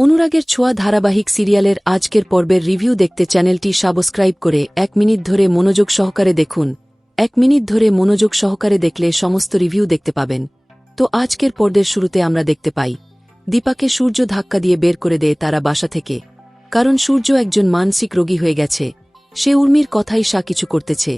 অনুরাগের ছোঁয়া ধারাবাহিক সিরিয়ালের আজকের পর্বের রিভিউ দেখতে চ্যানেলটি সাবস্ক্রাইব করে এক মিনিট ধরে মনোযোগ সহকারে দেখুন। এক মিনিট ধরে মনোযোগ সহকারে দেখলে সমস্ত রিভিউ দেখতে পাবেন। তো আজকের পর্বের শুরুতে আমরা দেখতে পাই। দীপাকে সূর্য ধাক্কা দিয়ে বের করে দেয় তারা বাসা থেকে। কারণ সূর্য একজন মানসিক রোগী হয়ে গেছে। সে উর্মির কথাই সা কিছু করতেছে।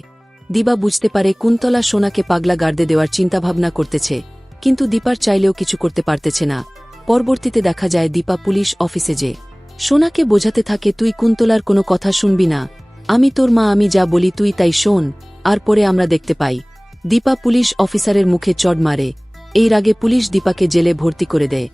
দিবা বুঝতে পারে কুন্তলা সোনাকে পাগলা গার্দে দেওয়ার চিন্তাভাবনা করতেছে। কিন্তু দীপার চাইলেও কিছু করতে পারতেছে না। পরবর্তীতে দেখা যায় দীপা পুলিশ অফিসে যে, সোনাকে বোঝাতে থাকে তুই কুন্তলার কোনো কথা শুনবি না। আমি তোর মা, আমি যা বলি তুই তাই শোন, আর পরে আমরা দেখতে পাই। দীপা পুলিশ অফিসারের মুখে চড় মারে। এই রাগে পুলিশ দীপাকে জেলে ভর্তি করে দেয়।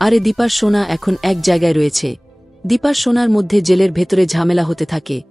আরে দীপার সোনা এখন এক জায়গায় রয়েছে। দীপার সোনার মধ্যে জেলের ভেতরে ঝামেলা হতে থাকে।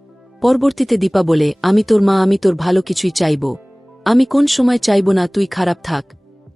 পরবর্তীতে দীপা বলে, আমি তোর মা, আমি তোর ভালো কিছুই চাইব। আমি কোন সময় চাইব না তুই খারাপ থাক।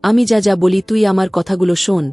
আমি যা যা বলি তুই আমার কথাগুলো শোন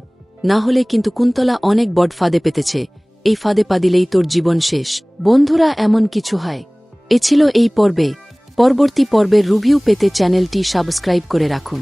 না হলে কিন্তু কুন্তলা অনেক বড ফাঁদে পেতেছে। এই ফাঁদে পা দিলেই তোর জীবন শেষ। বন্ধুরা, এমন কিছু হয়। এ ছিল এই পর্বে। পরবর্তী পর্বের রুভিউ পেতে চ্যানেলটি সাবস্ক্রাইব করে রাখুন।